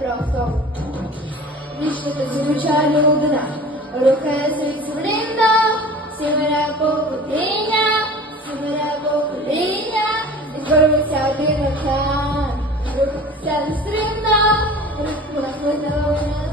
просто. Вічно та звичайна людина, рухається від сумлінна, сімере покоління, сімере покоління, і твориться один океан. Рухається нестримно, рухається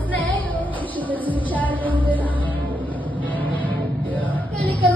з нею, вічно та звичайна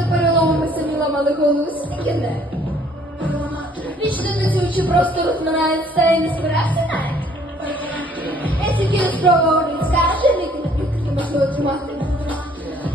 перелому ми самі ламали голову, скільки не. Вічно просто розминають стаї, не спирався не скаже, не можливо тримати.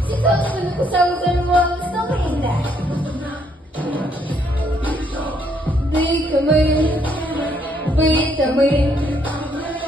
Ці тоски не кусали замовили столи йде. Дикими, битами,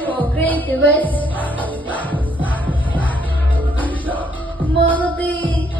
покрити весь. Молодий,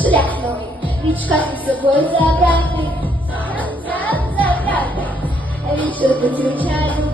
шлях новий, річка з собою забрати, забрати. Вічно звичайно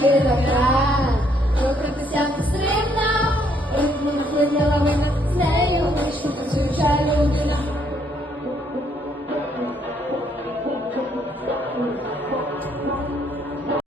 Yo creo que sea extremo.